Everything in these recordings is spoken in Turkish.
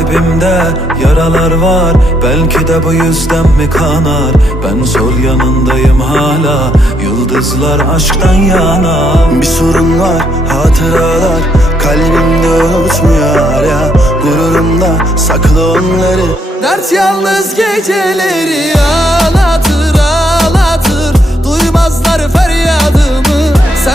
Kalbimde yaralar var. Belki de bu yüzden mi kanar? Ben sol yanındayım hala. Yıldızlar aşktan yana. Bir sorun var hatıralar Kalbimde unutmuyor ya. Gururumda saklı onları. Dert yalnız geceleri ağlatır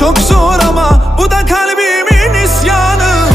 çok zor ama Bu da kalbimin isyanı.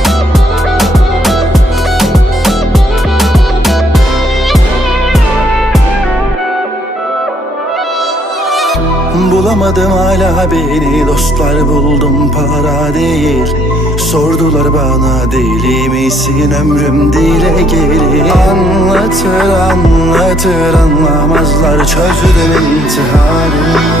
Bulamadım hala beni Dostlar buldum para değil Sordular bana deli misin? Ömrüm dile gelir. Anlatır anlatır anlamazlar çözdüm intiharı.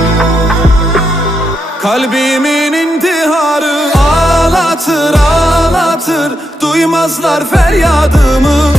Kalbimin intiharı ağlatır ağlatır. Duymazlar feryadımı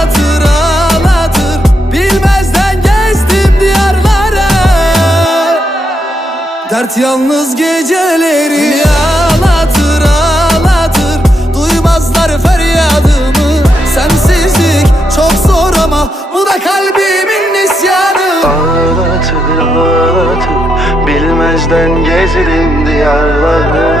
Dert yalnız geceleri. Beni ağlatır ağlatır. Duymazlar feryadımı. Sensizlik çok zor ama Bu da kalbimin isyanı. Ağlatır ağlatır. Bilmezden gezdim diyarları.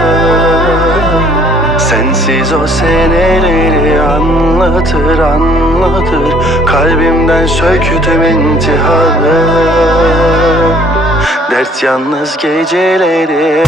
Sensiz o seneleri anlatır anlatır. Kalbimden söktüm intiharı Dert yalnız geceleri